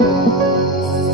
Deus.